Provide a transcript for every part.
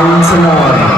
Simone.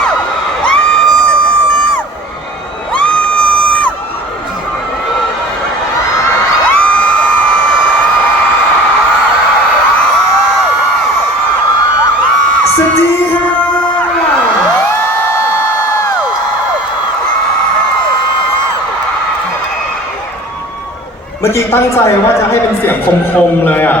ตั้งใจว่าจะให้เป็นเสียงคมๆเลยอะ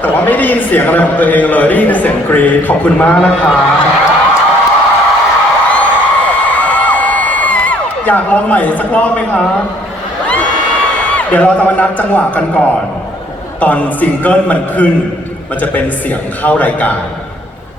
แต่ว่าไม่ได้ยินเสียงอะไรของตัวเองเลย ได้ยินแต่เสียงกรีดขอบคุณมากนะคะ อยากลองใหม่สักรอบไหมคะ เดี๋ยวเราจะมานับจังหวะกันก่อน ตอนซิงเกิลมันขึ้น มันจะเป็นเสียงเข้ารายการ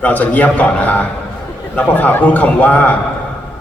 เราจะเงียบก่อนนะคะแล้วพอพาพูดคำว่า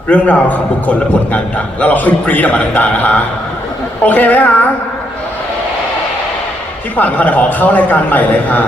เรื่องราวของบุคคลและผลงานดัง แล้วเราค่อยกรีดออกมาดังๆนะคะ โอเคไหมคะ ที่ผ่านมาเดี๋ยวขอเข้ารายการใหม่เลยค่ะ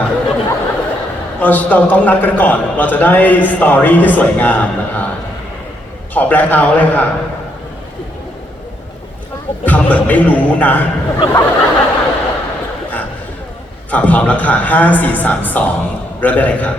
เราเราต้องนัดกันก่อน เราจะได้สตอรี่ที่สวยงามนะคะ ขอแบล็คเอาท์เลยค่ะทำเหมือนไม่รู้นะอะฝากพร้อมแล้วค่ะ5 4 3 2 เริ่มได้เลยค่ะ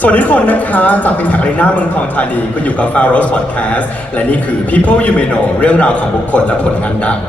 สวัสดีทุกคนนะคะ จากเป็นแถบอารีนาเมืองทองธานีคุณอยู่กับ f a r o s Podcast และนี่คือ People You May Know เรื่องราวของบุคคลและผลงานดัง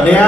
อเนี่ย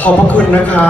ขอบพระคุณนะคะ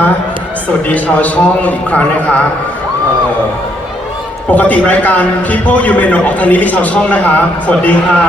สวัสดีชาวช่องอีกครั้งนะคะปกติรายการ People You May Know ออกทางนี้มีชาวช่องนะคะ สวัสดีค่ะ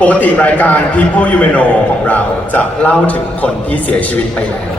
ปกติรายการ People You May Know ของเราจะเล่าถึงคนที่เสียชีวิตไปแล้ว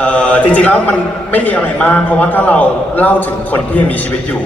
เอ่อจริงๆแล้วมันไม่มีอะไรมาก เพราะว่าถ้าเราเล่าถึงคนที่ยังมีชีวิตอยู่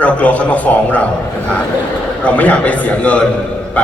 เรากลัวเขามาฟ้องเรานะคะเราไม่อยากไปเสียเงินไป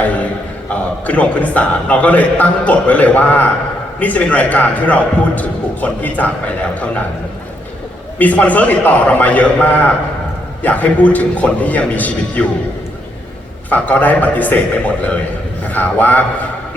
เอ่อขึ้นโรงขึ้นศาลเราก็เลยตั้งกฎไว้เลยว่า นี่จะเป็นรายการที่เราพูดถึงบุคคลที่จากไปแล้วเท่านั้น มีสปอนเซอร์ติดต่อเรามาเยอะมาก อยากให้พูดถึงคนที่ยังมีชีวิตอยู่ฝากก็ได้ปฏิเสธไปหมดเลยนะคะว่า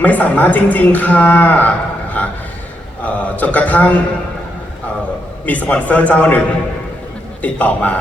ไม่สามารถจริง ๆ ค่ะ จนกระทั่งมีสปอนเซอร์เจ้าหนึ่ง ติดต่อมา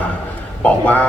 บอกว่า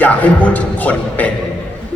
อยากให้พูดถึงคนเป็น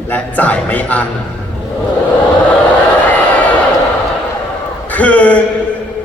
และจ่ายไม่อั้นคือ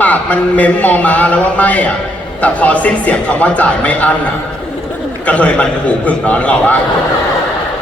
ปากมันเม้มมอมาแล้วว่าไม่อะ แต่พอสิ้นเสียงคำว่าจ่ายไม่อั้นอะกระเทยมันหูผึ่งเนาะนึกออกว่า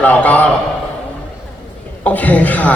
เราก็ โอเคค่ะ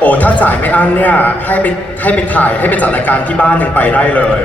โอ้ถ้าจ่ายไม่อั้นเนี่ยให้ไปให้ไปถ่ายให้ไปจัดรายการที่บ้านยังไปได้เลย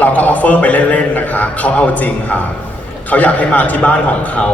เราก็ออฟเฟอร์ไปเล่นๆนะคะเขาเอาจริงค่ะเขาอยากให้มาที่บ้านของเขา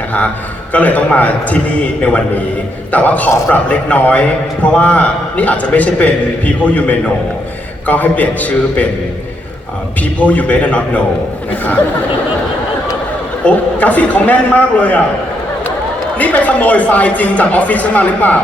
นะคะก็เลยต้องมาที่นี่ในวันนี้ แต่ว่าขอปรับเล็กน้อย เพราะว่านี่อาจจะไม่ใช่เป็น people you may know ก็ให้เปลี่ยนชื่อเป็น people you better not know นะคะโอ้กราฟิกเขาแม่นมากเลยอะ นี่ไปขโมยไฟล์จริงจากออฟฟิศฉันมาหรือเปล่า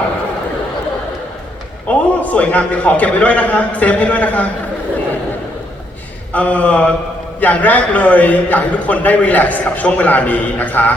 โอ้ สวยงามไปขอเก็บไว้ด้วยนะคะ เซฟให้ด้วยนะคะเอ่ออย่างแรกเลยอยากให้ทุกคนได้รีแลกซ์กับช่วงเวลานี้นะคะ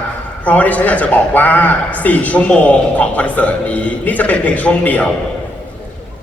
เพราะดิฉันอยากจะบอกว่า 4 ชั่วโมงของคอนเสิร์ตนี้ นี่จะเป็นเพียงช่วงเดียว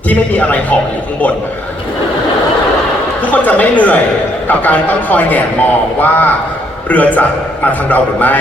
ที่ไม่มีอะไรหอบอยู่ข้างบนนะคะทุกคนจะไม่เหนื่อยกับการต้องคอยแหงนมองว่า เรือจะมาทางเราหรือไม่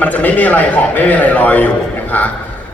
มันจะไม่มีอะไรหอบไม่มีอะไรลอยอยู่นะคะ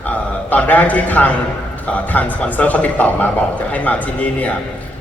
ออตอนแรกที่ทาง ทางสปอนเซอร์เขาติดต่อมาบอกจะให้มาที่นี่เนี่ย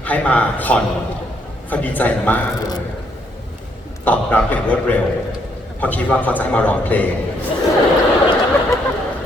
ให้มาคอนฟดีใจมากเลยตอบรับอย่างรวดเร็วเพราะคิดว่าเขาจะให้มาร้องเพลง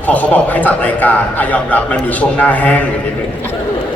พอเขาบอกให้จัดรายการอายอมรับมันมีช่วงหน้าแห้งอยู่นิดนึง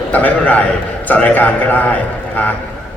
แต่ไม่เป็นไรจัดรายการก็ได้นะคะ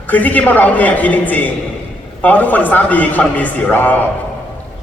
คือที่คิดมาร้องเพลงคิดจริง ๆ เพราะทุกคนทราบดีคอนมีสี่รอบ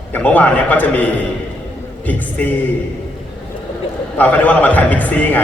อย่างเมื่อวานเนี้ยก็จะมีพิกซี่ เราก็ได้ว่าเรามาทนบิ๊กซี่ไง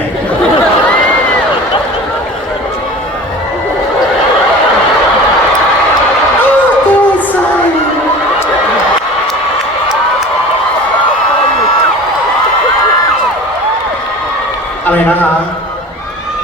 อะไรนะคะ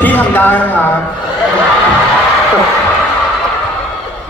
พี่ทำได้นะคะ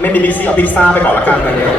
ไม่มีบิซซี่เอาพิซซ่าไปก่อนละกันนะเนี่ย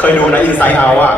เคยดูนะอินไซด์เอาอะ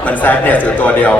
เหมือนแซดเนสอยู่ตัวเดียว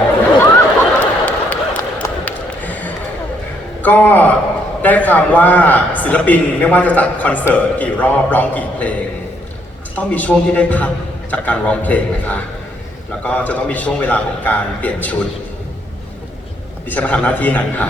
ก็ได้ความว่าศิลปินไม่ว่าจะจัดคอนเสิร์ตกี่รอบร้องกี่เพลง จะต้องมีช่วงที่ได้พักจากการร้องเพลงนะคะ แล้วก็จะต้องมีช่วงเวลาของการเปลี่ยนชุด ดิฉันมาทำหน้าที่นั้นค่ะ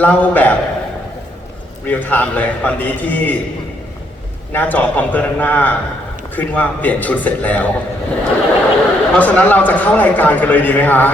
เล่าแบบเรียลไทม์เลยตอนนี้ที่หน้าจอคอมพิวเตอร์หน้าขึ้นว่าเปลี่ยนชุดเสร็จแล้ว เพราะฉะนั้นเราจะเข้ารายการกันเลยดีไหมคะ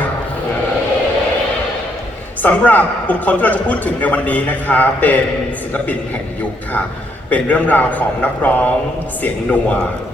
สำหรับบุคคลที่เราจะพูดถึงในวันนี้นะคะ เป็นศิลปินแห่งยุคค่ะ เป็นเรื่องราวของนักร้องเสียงนัว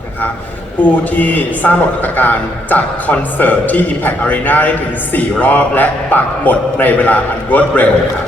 นะคะ ผู้ที่สร้างปรากฏการณ์จัดคอนเสิร์ตที่ Impact Arena ได้ถึง 4 รอบและปักหมดในเวลาอันรวดเร็วค่ะ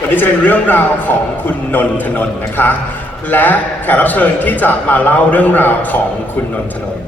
วันนี้จะเป็นเรื่องราวของคุณนนทนนท์นะคะ และแขกรับเชิญที่จะมาเล่าเรื่องราวของคุณนนทนนท์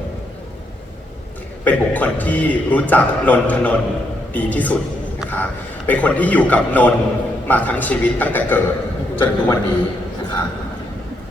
เป็นบุคคลที่รู้จักนนทนนท์ดีที่สุดนะคะเป็นคนที่อยู่กับนนท์มาทั้งชีวิตตั้งแต่เกิดจนถึงวันนี้นะคะ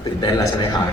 ตื่นเต้นแล้วใช่ไหมคะ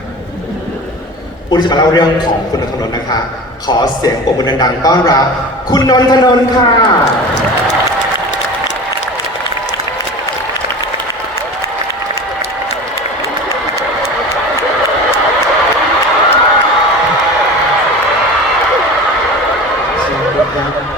ผู้ที่จะมาเล่าเรื่องของคุณนนทนนท์นะคะ ขอเสียงปรบมือดังๆต้อนรับคุณนนทนนท์ค่ะ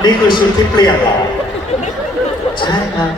นี่คือชุดที่ เปลี่ยนเหรอ ใช่ครับ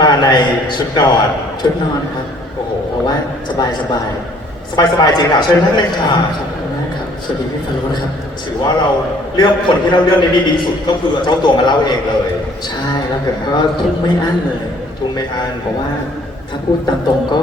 มาในชุดนอน ชุดนอนครับโอ้โหเพราะว่าสบายสบายสบายๆจริงค่ะเชิญนั่งเลยค่ะครับขอบคุณมากครับ สวัสดีพี่ฟารุนครับ ถือว่าเราเลือกคนที่เล่าเรื่องนี้ดีที่สุดก็คือเจ้าตัวมาเล่าเองเลย ใช่แล้วผมก็ทุ่มไม่อั้นเลย ทุ่มไม่อันเพราะว่าถ้าพูดตามตรงก็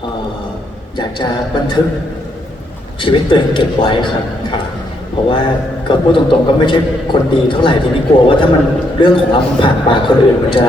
เอ่ออยากจะบันทึกชีวิตตัวเองเก็บไว้ครับค่ะ เพราะว่าก็พูดตรงๆ ก็ไม่ใช่คนดีเท่าไหร่ทีนี้กลัวว่าถ้ามันเรื่องของเรามันผ่านปากคนอื่นมันจะ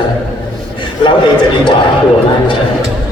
เล่าเองจะดีกว่าน่า กลัวมากใช่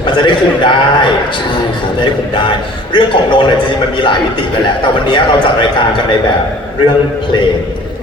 มันจะได้คุมได้ใช่ครับจะได้คุมได้ เรื่องของโนนเนี่ยจริงๆมันมีหลายมิติไปแล้ว แต่วันนี้เราจัดรายการกันในแบบเรื่องเพลง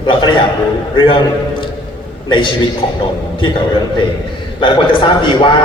เราก็เลยอยากรู้เรื่องในชีวิตของนนท์ที่เกี่ยวกับเรื่องเพลง หลายคนจะทราบดีว่า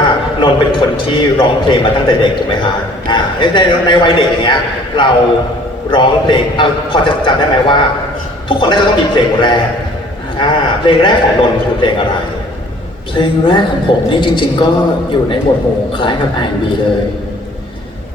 นนท์เป็นคนที่ร้องเพลงมาตั้งแต่เด็กถูกไหมคะอ่าในในในวัยเด็กอย่างเงี้ยเรา ร้องเพลงเอาพอจะจำได้ไหมว่า ทุกคนน่าจะต้องมีเพลงแรกอ่าเพลงแรกของนนท์คือเพลงอะไร เพลงแรกของผมนี่จริง ๆ ก็อยู่ในหมวดหมู่คล้ายกับ R&B เลย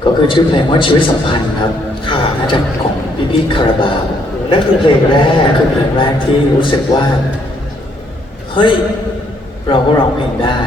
ก็คือชื่อเพลงว่าชีวิตสัมพันธ์ครับค่ะน่าจะของพี่พี่คาราบาวนั่นคือเพลงแรกนั่นคือเพลงแรกที่รู้สึกว่า เฮ้ย เราก็ร้องเพลงได้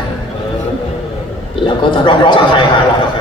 แล้วก็ตอนร้อนั้งนร้องกับใครคะร้องกับใคร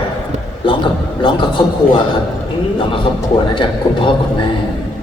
ร้องกับร้องกับครอบครัวครับ อืมร้องกับครอบครัวนะจากคุณพ่อคุณแม่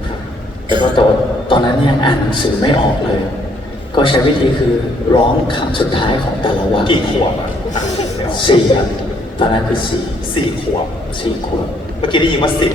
ครับแล้วก็ตอนตอนนั้นยังอ่านหนังสือไม่ออกเลย ก็ใช้วิธีคือร้องคำสุดท้ายของแต่ละวันกี่ขวบอะอะเดี๋ยวสี่ครับตอนนั้นคือสี่สี่ขวบสี่ขวบเมื่อกี้ได้ยินว่าสิบ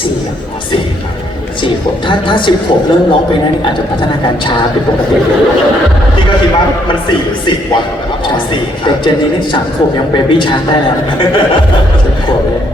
สี่ครับอ๋อสี่ครับสี่ขวบถ้าถ้าสิบขวบเริ่มร้องเพลงนั้นอาจจะพัฒนาการช้าเป็นปกติเลยพี่ก็คิดว่ามันสี่หรือสิบวันนะครับอ๋อสี่ครัเด็บกเจนนี้นี่สามขวบยังเบบี้ชาร์ได้แล้วนะครับสิบขวบเลยแต่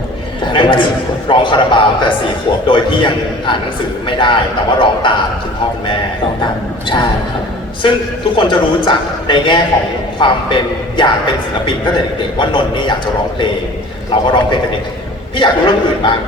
นั่นว่าคือสี่ขวบร้องคาราบาวแต่สี่ขวบโดยที่ยังอ่านหนังสือไม่ได้ แต่ว่าร้องตามคุณพ่อคุณแม่ต้องตามใช่ครับ ซึ่งทุกคนจะรู้จักในแง่ของความเป็นอยากเป็นศิลปินตั้งแต่เด็กๆว่านนท์เนี่ยอยากจะร้องเพลง เราก็ร้องเพลงแต่เด็กพี่อยากรู้เรื่องอื่นบ้าง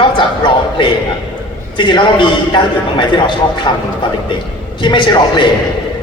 นอกจากร้องเพลงอะจริงๆแล้วเรามีด้านอื่นบ้างไหมที่เราชอบทำตอนเด็กๆ ที่ไม่ใช่ร้องเพลง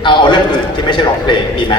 เอาเอาเรื่องอื่นที่ไม่ใช่ร้องเพลงมีไหม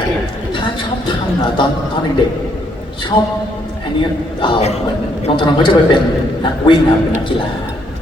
ถ้าชอบทำเหรอตอนตอนเด็กๆชอบอั นนี้เออเหมือนน้องธนนท์ก็จะไปเป็นนักวิ่งครับเป็นนักกีฬา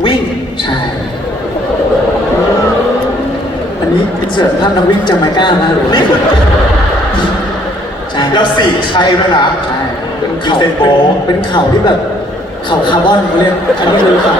วิ่งใช่ อันนี้อินเสิร์ตภาพนักวิ่งจาไมก้ามากเลยนี่คือใช่แล้วสี่ใช่ด้วยนะใช่เป็นเข่ายูเซนโบลต์เป็นเข่าที่แบบ เข่าคาร์บอนเขาเรียกอันนี้คือเข่า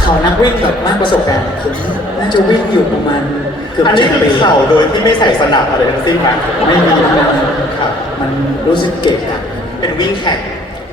เข่านักวิ่งแบบมากประสบการณ์ผมน่าจะวิ่งอยู่ประมาณเกือบอันนี้เจ็ดคือปีเข่าโดยที่ไม่ใส่สนับอะไรทั้งสิ้นนะไม่มีนะครับมันรู้สึกเก่งอะ เป็นวิ่งแข่ง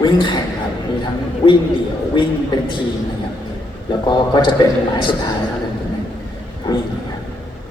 วิ่งแข่งครับมีทั้งวิ่งเดี่ยววิ่งเป็นทีมนะครับแล้วก็ก็จะเป็นไม้สุดท้ายเท่านั้นเป็นวิ่งนะครับ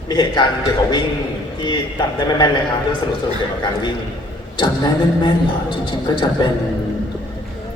มีเหตุการณ์เกี่ยวกับวิ่งที่จำได้แม่นๆไหมครับเรื่องสนุกๆเกี่ยวกับการวิ่งจำได้แม่นๆเหรอจริงๆก็จะเป็น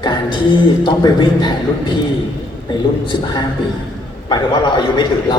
การที่ต้องไปวิ่งแทนรุ่นพี่ในรุ่น 15 ปีหมายถึงว่าเราอายุไม่ถึงเรา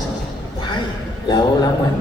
12ว้ายแล้วแล้วเหมือน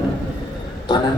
ตอนนั้น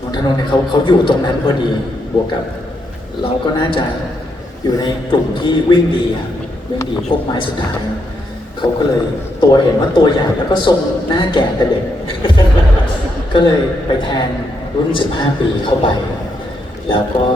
นนทนนท์เนี่ยเขาเขาอยู่ตรงนั้นพอดีบวกกับ เราก็น่าจะอยู่ในกลุ่มที่วิ่งดีอะวิ่งดีพวกไม้สุดท้ายเขาก็เลยตัวเห็นว่าตัวใหญ่แล้วก็ทรงหน้าแก่แต่เด็ก ก็เลยไปแทนรุ่น 15 ปีเข้าไป แล้วก็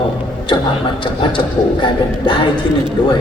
จังหวะมันจับพลัดจับผลูกลายเป็นได้ที่หนึ่งด้วย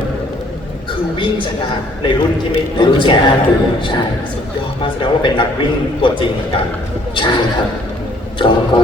คือวิ่งชนะในรุ่นที่ไม่ในรุ่นที่แก่15ปีใช่สุดยอดมากแสดงว่าเป็นนักวิ่งตัวจริงเหมือนกัน ใช่ครับก็ก็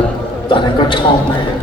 ตอนนั้นก็ชอบมาก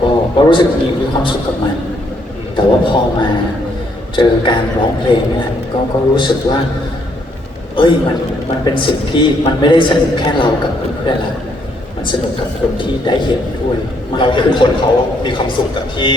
ก็ก็รู้สึกมีมีความสุขกับมัน แต่ว่าพอมาเจอการร้องเพลงเนี่ยก็ก็รู้สึกว่า เอ้ยมันมันเป็นสิ่งที่มันไม่ได้สนุกแค่เรากับเพื่อนๆละมันสนุกกับคนที่ได้เห็นด้วยมกเราเห็นขึ้คนเขามีความสุขกับที่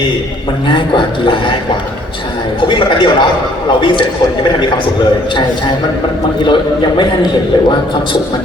มันง่ายกว่ากีฬาง่ายกว่าใช่ เขาวิ่งมาแป๊บเดียวเนาะเราวิ่งเสร็จคนยังไม่ทันมีความสุขเลย ใช่ใช่มันมันบางทีเรายังไม่ทันเห็นเลยว่าความสุขมัน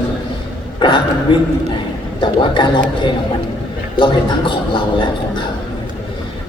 กราฟมันวิ่งยังไงแต่ว่าการร้องเพลงอะมัน เราเห็นทั้งของเราและของเขา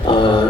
เอ่อ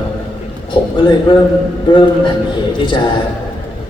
ผมก็เลยเริ่มเริ่มหันเหที่จะ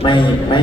ไม่ไม่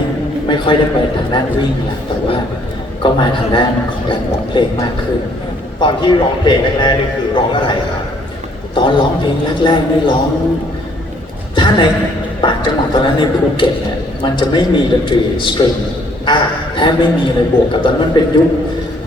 ไม่ค่อยได้ไปทางด้านวิ่งแล้วแต่ว่าก็มาทางด้านของการร้องเพลงมากขึ้น ตอนที่ร้องเพลงแรกๆนี่คือร้องอะไรครับตอนร้องเพลงแรกๆนี่ร้อง ถ้าในต่างจังหวัดตอนนั้นในภูเก็ตเนี่ยมันจะไม่มีดนตรีสตริงอ่าแทบไม่มีเลยบวกกับตอนนั้นมันเป็นยุค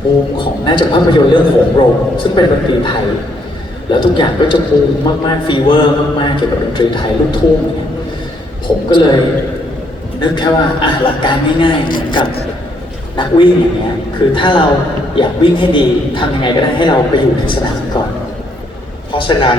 บูมของน่าจะภาพยนตร์เรื่องโหงโรงซึ่งเป็นดนตรีไทย แล้วทุกอย่างก็จะบูมมากๆฟีเวอร์มากๆเกี่ยวกับดนตรีไทยลูกทุ่งเนี่ยผมก็เลยนึกแค่ว่าอะหลักการง่ายๆเหมือนกับนักวิ่งอย่างเงี้ยคือถ้าเราอยากวิ่งให้ดีทำยังไงก็ได้ให้เราไปอยู่ในสนามก่อน เพราะฉะนั้น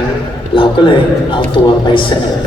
เราก็เลยเอาตัวไปเสนอ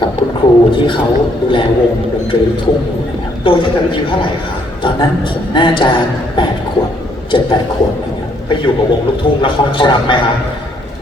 กับคุณครูที่เขาดูแลวงดนตรีลูกทุ่งอยู่นะครับโดยที่ตอนนั้นอายุเท่าไหร่ครับตอนนั้นผมน่าจะแปดขวบ เจ็ดแปดขวบอะไรเงี้ยไปอยู่กับวงลูกทุ่งแล้วเขาเขารับไหมครับ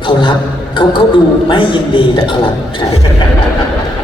เขารับเขาเขาดูไม่ยินดีแต่เขารับใช่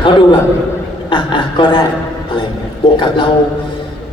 เขาดูแบบอะอะก็ได้อะไรเงี้ยบวกกับเรา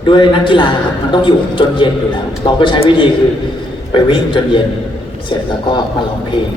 ด้วยนักกีฬาครับมันต้องอยู่จนเย็นอยู่แล้ว เราก็ใช้วิธีคือไปวิ่งจนเย็น เสร็จแล้วก็มาร้องเพลง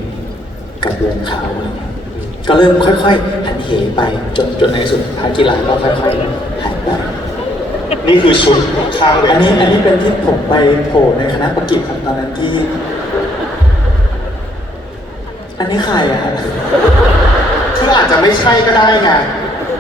กับวงเขาอะไรเงี้ยก็เริ่มค่อยๆหันเหไปจนจนในสุดท้ายกีฬาก็ค่อยๆหายไป นี่คือชุดข้างเวอันนี้ทีอันนี้เป็นที่ผมไปโผล่ในคณะประกิจของตอนนั้นที่ อันนี้ใครอะครับคืออาจจะไม่ใช่ก็ได้ไง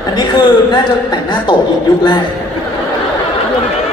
อันนี้คือน่าจะแต่งหน้าโตอีกยุคแรก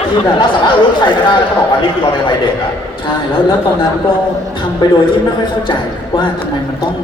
ที่แบบ เราสามารถรู้ใครก็ได้แล้วเขาบอกว่านี่คือเราในวัยเด็กอะ ใช่แล้วแล้วตอนนั้นก็ทำไปโดยที่ไม่ค่อยเข้าใจว่าทำไมมันต้อง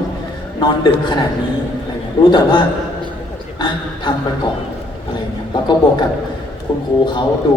นอนดึกขนาดนี้อะไรเงี้ยรู้แต่ว่าอะทำไปก่อนอะไรเงี้ยแล้วก็บวกกับ คุณครูเขาดู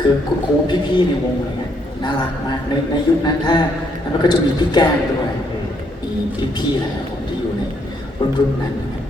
คือคุณครูพี่ๆในวงอะไรเงี้ยน่ารักมากในในยุคนั้นถ้าแล้วมันก็จะมีพี่แก้มด้วยมีพี่ๆหลายคนที่อยู่ในรุ่นรุ่นๆนั้นนะครับ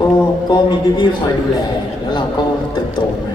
ก็ก็มีพี่ๆคอยดูแล แล้วเราก็เติบโตมา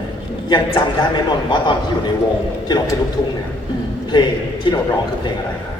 ยังจำได้ไหมนนท์ว่าตอนที่อยู่ในวงที่ร้องเพลงลูกทุ่งเนี่ยอืมเพลงที่เราร้องคือเพลงอะไรครับ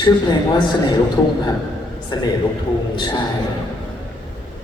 ชื่อเพลงว่าเสน่ห์ลูกทุ่งครับ เสน่ห์ลูกทุ่งใช่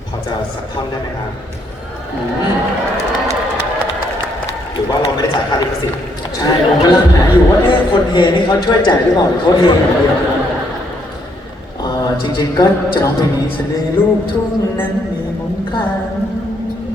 พอจะสักท่อนได้ไหมครับอืม หรือว่าเราไม่ได้จ่ายค่าลิขสิทธิ์ใช่ผมกำลังหาอยู่ว่าเอ๊ะคนเฮนี่เขาช่วยจ่ายหรือเปล่าหรือเขาเฮอย่างเดียวเอ่อจริง ๆ ก็จะร้องเพลงนี้เสน่ห์ลูกทุ่งนั้นมีมนต์คลัง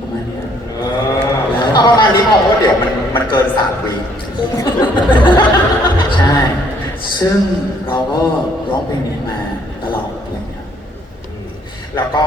ประมาณนี้ครับเออเอาประมาณนี้พอเพราะว่าเดี๋ยวมันมันเกินสามวีใช่ ซึ่งเราก็ร้องเพลงนี้มาตลอดอะไรเงี้ย อืม แล้วก็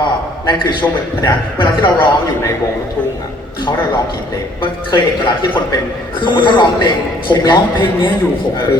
นั่นคือช่วงเวลาเนี่ยเวลาที่เราร้องอยู่ในวงลูกทุ่งอะเขาเราร้องกี่เพลงเคยเห็นเวลาที่คนเป็นสมมติถ้าร้องเพลงผมร้องเพลงนี้อยู่เออ6ปี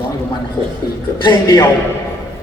ร้องอยู่ประมาณ6ปีเกือบเพลงเดียว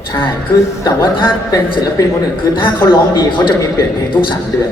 ใช่คือแต่ว่าถ้าเป็นศิลปินคนอื่นคือถ้าเขาร้องดีเขาจะมีเปลี่ยนเพลงทุกสามเดือน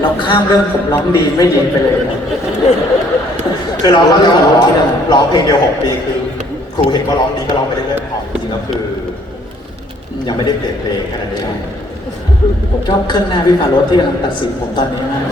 เราข้ามเรื่องผมร้องดีไม่ดีไปเลยนะคือเราก็ร้องร้องที่เดิมร้องเพลงเดียวหกปีคือครูเห็นว่าร้องดีก็ร้องไปเรื่อยๆพอจริงๆ ก็คือ ยังไม่ได้เปลี่ยนเพลงแค่นั้นเองผมชอบเครื่องหน้าพี่ฟารสที่กำลังตัดสินผมตอนนี้มาก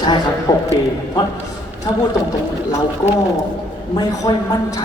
ใช่ครับ 6 ปี เพราะถ้าพูดตรงๆ เราก็ไม่ค่อยมั่นใจ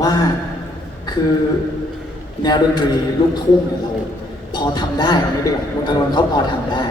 ว่าคือแนวดนตรีลูกทุ่งเนี่ยเราพอทำได้อันนี้ดีกว่ามุตนนเขาพอทำได้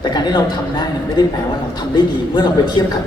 แต่การที่เราทำได้เนี่ยไม่ได้แปลว่าเราทำได้ดี เมื่อเราไปเทียบกับ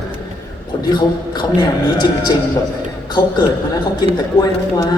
คนที่เขาเขาแนวนี้จริง ๆ แบบ เขาเกิดมาแล้วเขากินแต่กล้วยน้ำว้า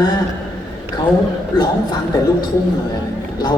เขาร้องฟังแต่ลูกทุ่งเลยอะไรเงี้ยเรา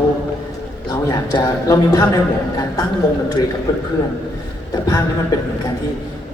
เราอยากจะเรามีภาพในหัวของการตั้งวงดนตรีกับเพื่อนๆ แต่ภาพนี้มันเป็นเหมือนการที่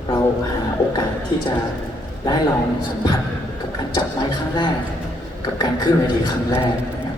เราหาโอกาสที่จะได้ลองสัมผัสกับการจับไม้ครั้งแรก กับการขึ้นเวทีครั้งแรกนะครับ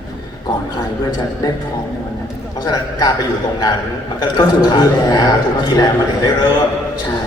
ก่อนใครเพื่อจะได้พร้อมในวันนั้น เพราะฉะนั้นการไปอยู่ตรงนั้นมันก็ก็ถือว่าดีแล้วถูกที่แล้วมันถึงได้เริ่มใช่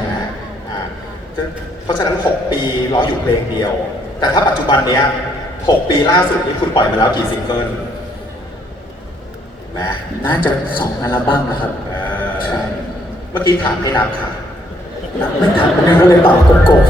อ่า เพราะฉะนั้น 6 ปีร้องอยู่เพลงเดียว แต่ถ้าปัจจุบันเนี้ย 6 ปีล่าสุดนี่คุณปล่อยมาแล้วกี่ซิงเกิลนะน่าจะสองอัลบั้มนะครับเออใช่เมื่อกี้ถามให้นับค่ะนับไม่ทันไม่ก็เลยตอบโกบ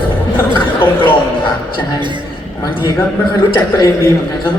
กลมๆค่ะๆใช่บางทีก็ไม่ค่อยรู้จักตัวเองดีเหมือนกันครับ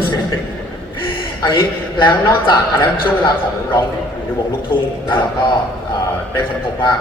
อันนี้แล้วนอกจากอันนั้นช่วงเวลาของร้องในวงลูกทุ่งแล้วเราก็เอ่อได้ค้นพบว่า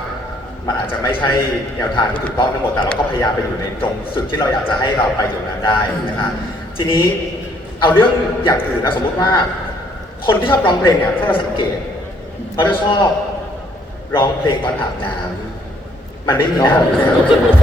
มันอาจจะไม่ใช่แนวทางที่ถูกต้องทั้งหมดแต่เราก็พยายามไปอยู่ในตรงสุดที่เราอยากจะให้เราไปตรงนั้นได้นะคะทีนี้เอาเรื่องอย่างอื่นนะสมมุติว่า คนที่ชอบร้องเพลงเนี่ยถ้าเราสังเกตเขาจะชอบร้องเพลงตอนอาบน้ำมันไม่มีน้องน้ำโอเคโอเค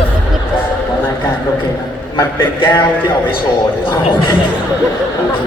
ของรายการโอเคครับมันเป็นแก้วที่เอาไว้โชว์เฉยอ๋อๆโอเคโอเค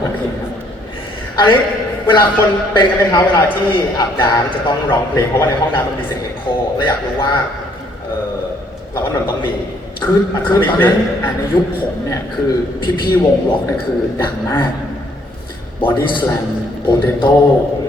โอเคครับอันนี้ เวลาคนเป็นกันไหมคะเวลาที่อาบน้ำจะต้องร้องเพลงเพราะว่าในห้องน้ำมันมีเสียงเอ็โคและอยากรู้ว่าเออเราว่านนท์ต้องมี คือมันคือมีตอนเพลนั้นงอ่าในยุคผมเนี่ยคือพี่ๆวงล็อกเนี่ยคือดังมาก Body Slam Potato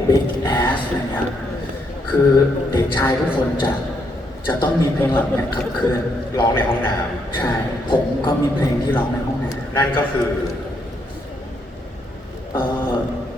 Big Ass อะไรเงี้ยคือเด็กชายทุกคนจะจะต้องมีเพลงเหล่านี้ขับเคลื่อนร้องในห้องน้ใช่ ผมก็มีเพลงที่ร้องในห้องน้ำนั่นก็คือำเอ่อ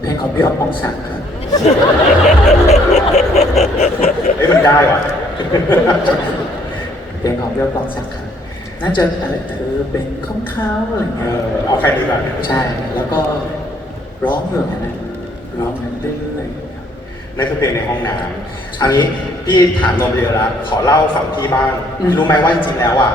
เพลงของพี่อ๊อฟปองศักดิ์ครับเอ้ยมันได้ว่ะเพลงของพี่อ๊อฟปองศักดิ์ครับน่าจะอะไรเธอเป็นของเขาอะไรเอเงี้ย อเอาแค่นี้ก่อนใช่ แล้วก็ร้องอยู่อย่างนั้นร้องกันเรื่อยๆครับนั่นคือเพลงในห้องน้ำอันนี้พี่ถามนนท์ไปเยอะแล้วขอเล่าฝั่งพี่บ้างอืมรู้ไหมว่าจริงๆแล้วอะ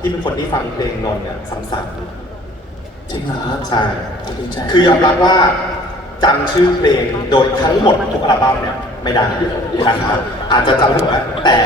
พี่เป็นคนที่ฟังเพลงนนท์เนี่ยซ้ำจริงเหรอครับๆใช่ดีใจ คือยอมรับว่า จำชื่อเพลงโดยทั้งหมดทุกอัลบั้มเนี่ยไม่ได้นะครับอาจจะจำไม่หมดแต่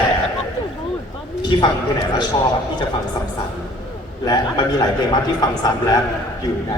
ที่ฟังเพลงไหนแล้วชอบที่จะฟังซ้ำๆและมันมีหลายเพลงมากที่ฟังซ้ำและอยู่ใน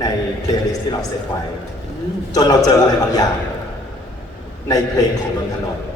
ในเพลย์ลิสต์ที่เราเซตไว้ จนเราเจออะไรบางอย่าง ในเพลงของนนทนนท์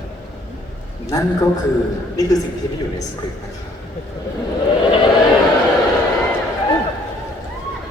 นั่นก็คือนี่คือสิ่งที่ไม่อยู่ในสคริปต์นะครับ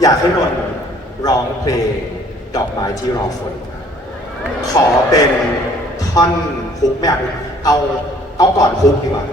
อยากให้นนร้องเพลง ดอกไม้ที่รอฝน ขอเป็นท่อนฮุกไม่เอาเอาเอาก่อนฮุกดีกว่า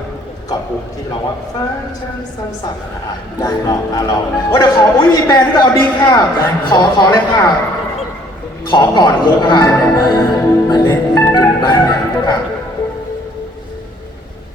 ก่อนฮุกที่ร้องว่าฟ้าฉันสั้นๆนะอะได้ลองอะลองโอ้เดี๋ยวขออุ้ยมีแบรนด์ด้วยเอาดีค่ะได้ขอขอเลยค่ะ ขอก่อนฮุกค่ะจะได้มามาเล่นอยู่บ้านเนี่ยค่ะ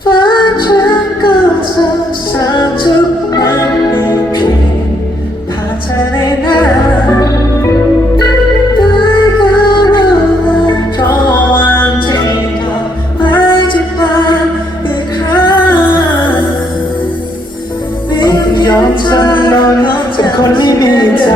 ฟ้าฉันก็สงสารทุกวันมีเพียงภาพเธอในน้ำ ยอมทำนอนจากคนที่มีใจ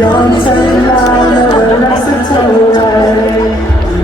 ยอมทำลายและว่ารักสักเท่าไร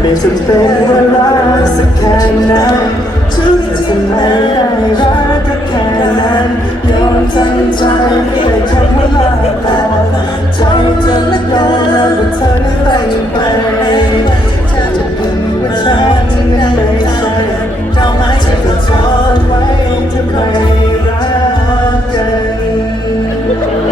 ไม่จำเป็นว่ารักสักแค่ไหนทุกที่ไม่ได้รักก็แค่นั้น ยอมทำใจให้คำว่าลาต่อใจจนละยอมรับว่าเธอได้ตั้งไป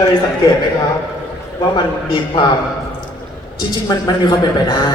เคยสังเกตไหมครับ ว่ามันมีความ จริงๆ มันมันมีความเป็นไปได้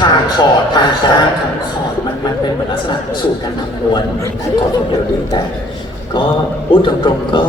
ทางคอร์ดทางคอทาร์งดของคอร์ดมันมันเป็นเหมือนลักษณะของสูตรการคำนวณในคอร์ดของเดลดิ้งแต่ ก็พูดตรงๆก็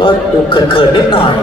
ก็ดูเขินๆนิดหน่อย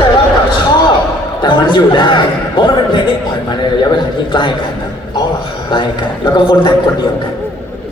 แต่ว่าแบบชอบแต่มันอยู่ได้ เพราะมันเป็นเพลงที่ปล่อยมาในระยะเวลาที่ใกล้กันนะอ๋อเหรอคะใกล้กัน แล้วก็คนแต่งคนเดียวกัน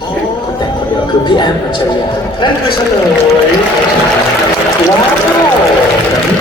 อ๋อคนแต่งคนเดียวคือพี่แอมอัจฉริยะนั่นคือเฉลยว้าว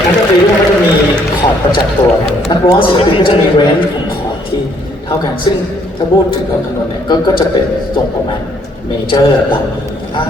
นักดนตรีด้วยก็จะมีคอร์ดประจักษ์ตัวกันนักร้องศิลปินก็จะมีเรนจ์ของคอร์ดที่เท่ากัน ซึ่งถ้าพูดถึงคำนวณเนี่ยก็ก็จะเป็นตรงประมาณเมเจอร์เหล่านี้อ่า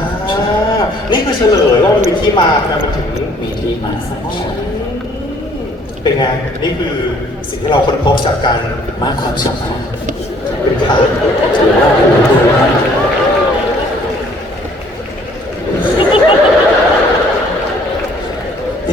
นี่คือเฉลยว่ามันมีที่มาทำไมมันถึงมีที่มาใช่เป็นไงนี่คือสิ่งที่เราค้นพบจากการมากความสามารถเป็นข่าวถือว่าเป็นดีมาก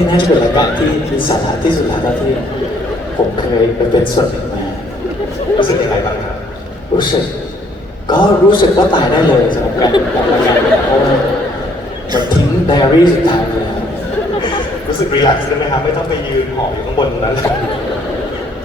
น่าจะเป็นรายการที่มีสาระที่สุดแล้วที่ผมเคยไปเป็นส่วนหนึ่งมารู้สึกยังไงบ้างครับรู้สึก ก็รู้สึกว่าตายได้เลยสำหรับการทำรายการนี้เพราะว่าเหมันทิ้งไดอารี่สุดท้ายเลยครับรู้สึกรีแลกซ์ได้ไหมครับไม่ต้องไปยืนหอบอยู่ข้างบนตรงนั้น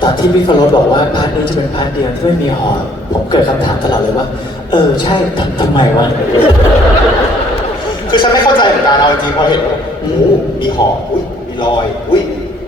ตอนที่พี่ฟลอสบอกว่าพาร์ทนี้จะเป็นพาร์ทเดียวที่ไม่มีหอผมเกิดคำถามตลอดเลยว่า เออใช่ทำทำไมวะ คือฉันไม่เข้าใจเหมือนกันเอาจริงๆพอเห็นโอ้โหมีหอบอุ้ยมีรอย อุ้ย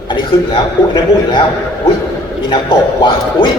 อันนี้ขึ้นแล้วอุ้ยนั่นพุ่งอีกแล้ว อุ้ยมีน้ำตกว่ะอุ้ย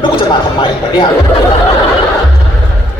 แล้วกูจะมาทำไมวะเนี่ย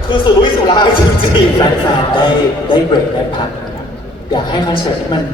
คือสุรุ่ยสุร่ายจริงแฟนๆได้ได้เบรกได้พักนะครับอยากให้คอนเสิร์ตที่มัน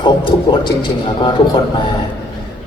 ครบทุกรสจริง ๆ แล้วก็ทุกคนมา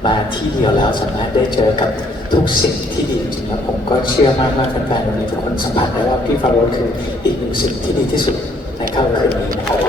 มาที่เดียวแล้วสามารถได้เจอกับทุกสิ่งที่ดีจริงๆแล้วผมก็เชื่อมากว่าแฟนๆวันนี้ทุกคนสัมผัสได้ว่าพี่ฟาโรสคืออีกหนึ่งสิ่งที่ดีที่สุด ในค่ำคืนนี้นะครับข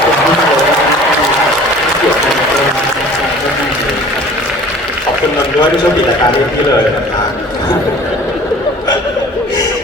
อบคุณพี่ฟาโรสนะครับที่เกียรติมาเป็นแฟนๆมากๆเลยครับๆขอบคุณนนท์ด้วยที่ช่วยปิดรายการเรื่องนี้เลยนะคะ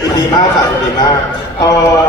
ยินดีมากค่ะยินดีมากเอ่อ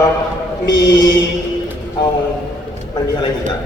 มีเอามันมีอะไรอีกอะ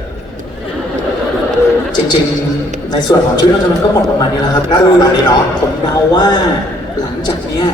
จริงๆ ในส่วนของชุดนักมันก็หมดประมาณนี้แล้วครับน่าจะประมาณนี้เนาะผมเดาว่าหลังจากเนี้ย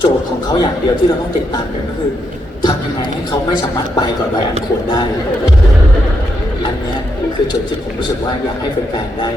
โจทย์ของเขาอย่างเดียวที่เราต้องติดตามกันก็คือ ทำยังไงให้เขาไม่สามารถไปก่อนวัยอันควรได้ อันเนี้ยคือจุดที่ผมรู้สึกว่าอยากให้แฟนๆได้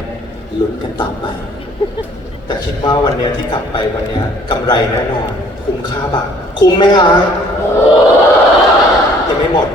ลุ้นกันต่อไป แต่คิดว่าวันเนี้ยที่กลับไปวันเนี้ยกำไรแน่นอน คุ้มค่าบัตรคุ้มไหมคะยังไม่หมด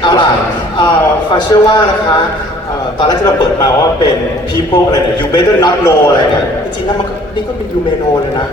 เอาล่ะเอ่อฟาเชื่อว่านะคะเอ่อตอนแรกที่เราเปิดมาว่าเป็น people อะไรเนี่ย you better not know อะไรเนี่ยจริงๆแล้วมันก็นี่ก็เป็น you may know เลยนะ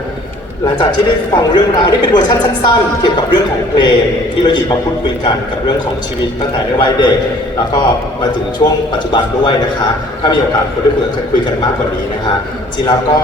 หลังจากที่ได้ฟังเรื่องราวนี่เป็นเวอร์ชันสั้นๆ เกี่ยวกับเรื่องของเพลงที่เราหยิบมาพูดคุยกันกับเรื่องของชีวิตตั้งแต่ในวัยเด็ก แล้วก็มาถึงช่วงปัจจุบันด้วยนะคะ ถ้ามีโอกาสคุยได้คุยกันคุยกันมากกว่านี้นะคะจริงแล้วก็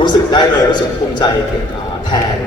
รู้สึกได้เลยรู้สึกภูมิใจถึงแทน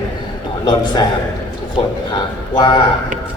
นนท์แฟนทุกคนนะคะว่า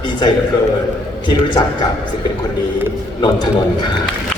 ดีใจเหลือเกินที่รู้จักกับศิลปินคนนี้นนทนนท์ค่ะ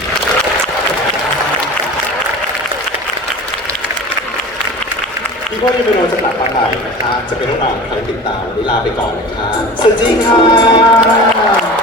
ที่พ่อยังเป็นโนจะกลับมาใหม่นะคะ จะเป็นน้องอ่างใครติดตามวันนี้ลาไปก่อนนะคะสวัสดีค่ะ